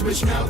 choć byś miał